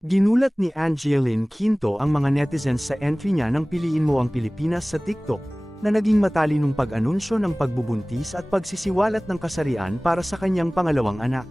Ginulat ni Angeline Quinto ang mga netizens sa entry niya ng Piliin Mo ang Pilipinas sa TikTok, na naging matalinong pag-anunsyo ng pagbubuntis at pagsisiwalat ng kasarian para sa kanyang pangalawang anak.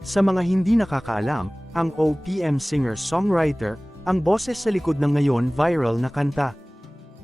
Sa mga hindi nakakaalam, ang OPM singer-songwriter, ang boses sa likod ng ngayon viral na kanta.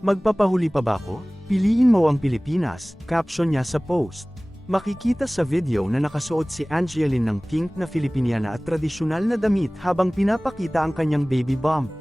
Magpapahuli pa ba ako? Piliin mo ang Pilipinas, caption niya sa post. Makikita sa video na nakasuot si Angeline ng pink na Filipiniana at tradisyonal na damit habang pinapakita ang kanyang baby bump.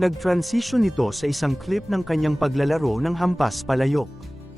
Nag-transition ito sa isang clip ng kanyang paglalaro ng hampas palayok,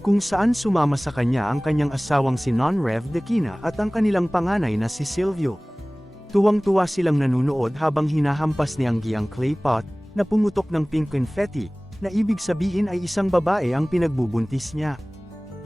kung saan sumama sa kanya ang kanyang asawang si Non-Rev Dequina at ang kanilang panganay na si Silvio. Tuwang-tuwa silang nanunood habang hinahampas ni Anggi ang clay pot, na pumutok ng pink confetti, na ibig sabihin ay isang babae ang pinagbubuntis niya.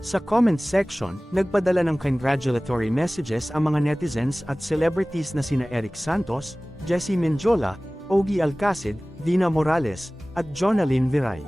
Sa comment section, nagpadala ng congratulatory messages ang mga netizens at celebrities na sina Eric Santos, Jessie Menjola, Ogie Alcacid, Dina Morales, at Jonalyn Viray.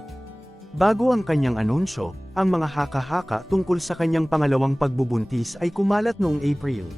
Bago ang kanyang anunsyo, ang mga haka-haka tungkol sa kanyang pangalawang pagbubuntis ay kumalat noong April.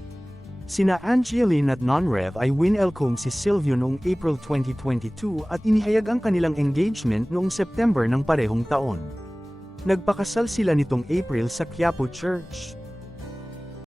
Sina Angeline at Non-Rev ay winelcome si Silvio noong April 2022 at inihayag ang kanilang engagement noong September ng parehong taon. Nagpakasal sila nitong April sa Quiapo Church.